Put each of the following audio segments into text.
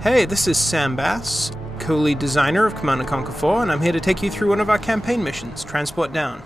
Hey, this is Sam Bass, co-lead designer of Command & Conquer 4, and I'm here to take you through one of our campaign missions, Transport Down.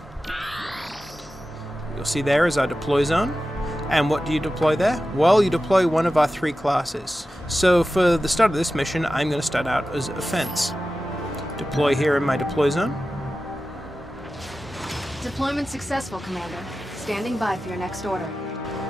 You'll see there is our deploy zone. And what do you deploy there? Well, you deploy one of our three classes. So for the start of this mission, I'm going to start out as Offense. Deploy here in my deploy zone. Deployment successful, Commander. Standing by for your next order.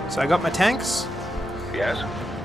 So I got my tanks, Yes?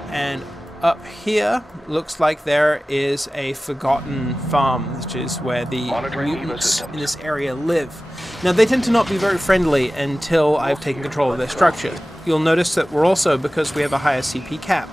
and up here looks like there is a forgotten farm, which is where the Monitoring mutants in this area live. Now they tend to not be very friendly until I've taken control of their structure. You'll notice that we're also, because we have a higher CP cap,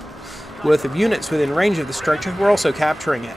worth of units within range of the structure, we're also capturing it.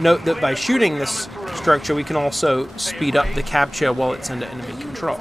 Note that by shooting this structure, we can also speed up the capture while it's under enemy control.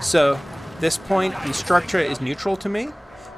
So, this point, the structure is neutral to me.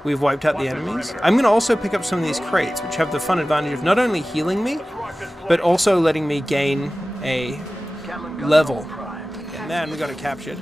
We've wiped out the enemies. I'm going to also pick up some of these crates, which have the fun advantage of not only healing me, but also letting me gain a level. And then we got it captured.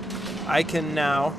I can now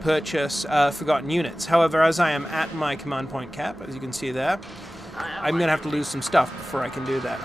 purchase uh, forgotten units. However, as I am at my command point cap, as you can see there, I'm going to have to lose some stuff before I can do that.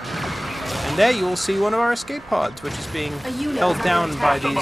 And there you will see one of our escape pods, which is being held down by these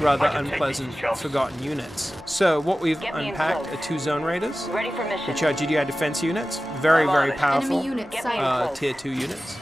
rather I can take unpleasant these forgotten units. So what we've Get me in unpacked are two zone raiders, Ready for mission. which are GDI defense units. Very, very powerful Enemy unit Get me in sighted. uh, tier 2 units.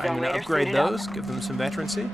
I'm going to upgrade those, give them some veterancy.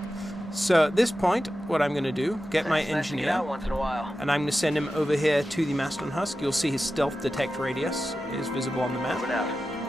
So at this point, what I'm going to do, get my Nice to get engineer, out once in a while. and I'm going to send him over here to the Mastodon Husk. You'll see his stealth detect radius is visible on the map.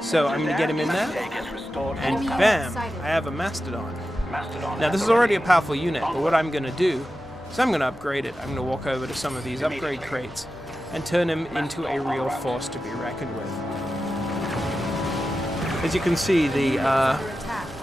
So I'm going to get him in there, and bam. I have a Mastodon. Mastodon Now this is already a powerful unit, but what I'm going to do is I'm going to upgrade it. I'm going to walk over to some of these upgrade crates and turn him into a real force to be reckoned with. As you can see, the uh,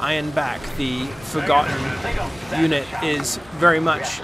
Under attack. Ironback, the forgotten unit, is very much.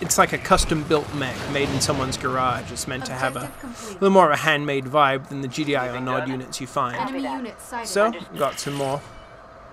It's like a custom built mech made in someone's garage. It's meant to have a Objective complete. little more of a handmade vibe than the GDI or Nod units you find. Enemy unit sighted. So, got some more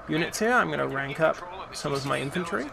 units here. I'm going to rank up some of my infantry.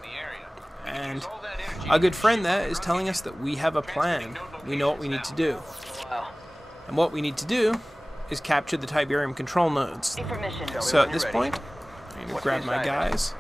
And our good friend there is telling us that we have a plan. We know what we need to do. And what we need to do is capture the Tiberium control nodes. Ready for mission. So at this point, I'm going to grab my guys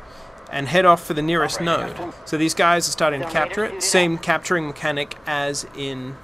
and head off for the nearest node. So these guys are starting to capture it. Same capturing mechanic as in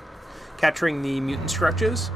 capturing the mutant structures.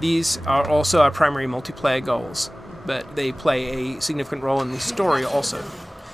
These are also our primary multiplayer goals, but they play a significant role in the story also.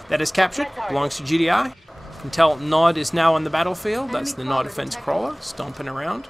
That is captured, belongs to GDI. You can tell Nod is now on the battlefield. That's the Nod Defense Crawler, stomping around.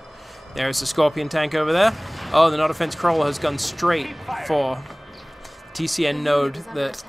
There's the Scorpion tank over there. Oh, the Nod Defense Crawler has gone straight for TCN node that.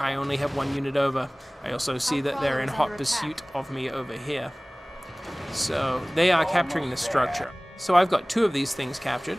I only have one unit over. I also see that they're in hot pursuit of me over here. So they are capturing the structure. So I've got two of these things captured,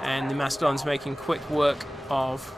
and the Mastodon's making quick work of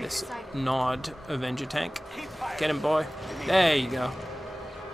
this. Nod Avenger tank. Get him, boy. There you go.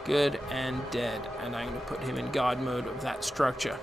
Good and dead. And I'm going to put him in guard mode of that structure.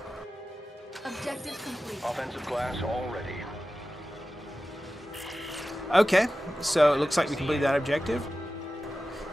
Objective complete. Offensive glass already. Okay, so it looks like we completed that objective.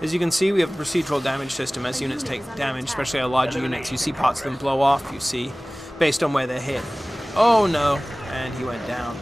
As you can see, we have a procedural damage system as units take damage, especially our larger units. You see parts of them blow off, you see, based on where they're hit. Oh no, and he went down.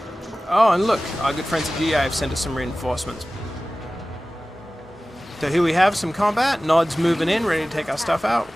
Oh, and look, our good friends at GDI have sent us some reinforcements. So here we have some combat. Nod's moving in, ready to take our stuff out.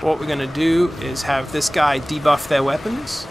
What we're going to do is have this guy debuff their weapons.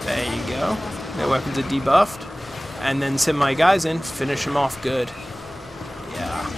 There you go. Their weapons are debuffed. And then send my guys in, finish them off good. Yeah.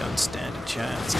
Don't stand a chance.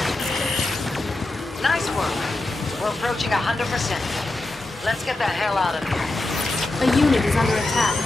Nice work. We're approaching 100%. Let's get the hell out of here. A unit is under attack.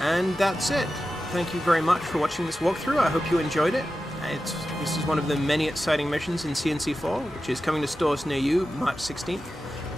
And that's it. Thank you very much for watching this walkthrough. I hope you enjoyed it. It's, this is one of the many exciting missions in CNC4, which is coming to stores near you March 16th.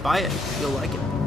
Buy it, you'll like it.